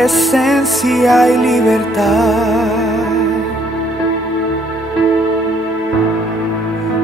presencia hay libertad.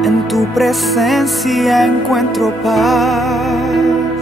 En tu presencia encuentro paz.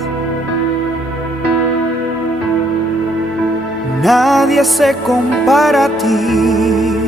Nadie se compara a ti.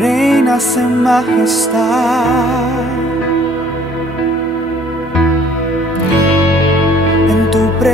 Reinas en majestad.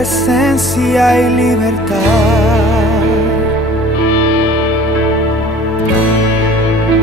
Presencia hay libertad.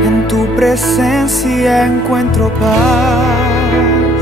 En tu presencia encuentro paz.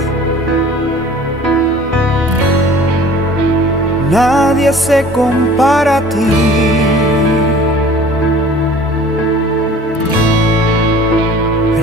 Nadie se compara a ti.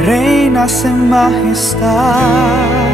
Reinas en majestad.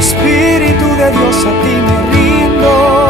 Espíritu de Dios a ti me rindo,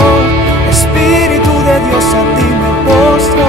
Espíritu de Dios a ti me postro,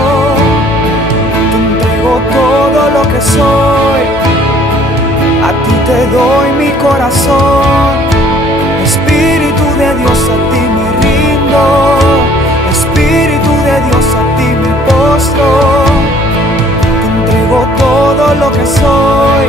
te entrego todo lo que soy, a ti te doy mi corazón, Espíritu de Dios a ti me rindo, Espíritu de Dios a ti me postro, te entrego todo lo que soy,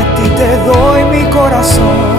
a ti te doy mi corazón.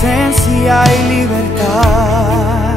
Presencia hay libertad.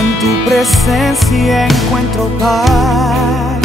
En tu presencia encuentro paz.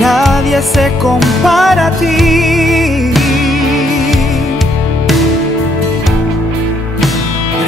Nadie se compara a ti.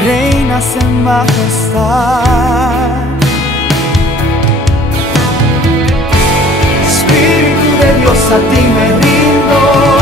Reinas en majestad. Dios a ti me rindo,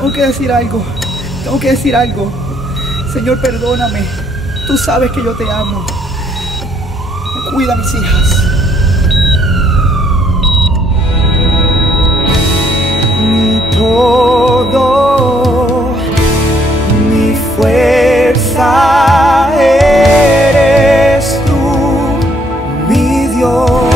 Tengo que decir algo, tengo que decir algo. Señor, perdóname. Tú sabes que yo te amo. Cuida a mis hijas.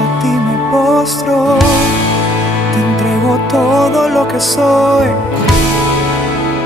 A ti me postro, te entrego todo lo que soy.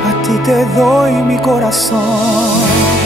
A ti te doy mi corazón.